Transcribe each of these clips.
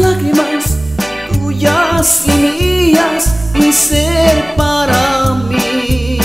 lágrimas tuyas y mías, mi ser para mí.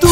Tú,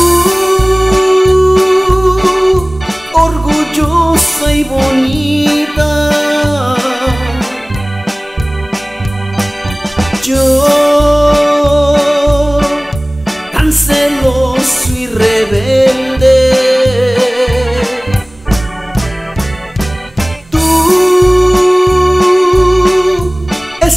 orgullosa y bonita. Yo,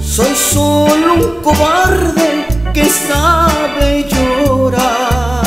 soy solo un cobarde que sabe llorar.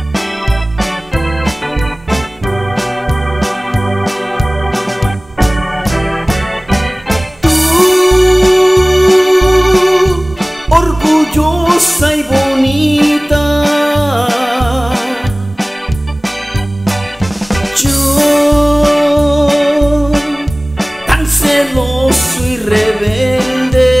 Y rebelde.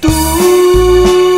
Tú,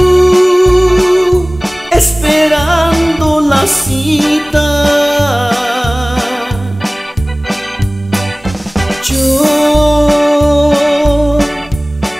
esperando la cita. Yo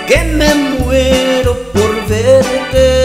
que me muero por verte.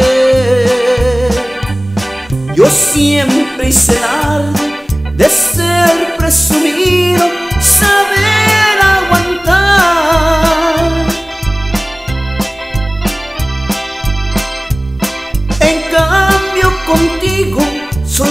Yo siempre hice alarde de ser presumido,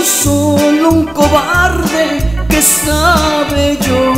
solo un cobarde que sabe llorar.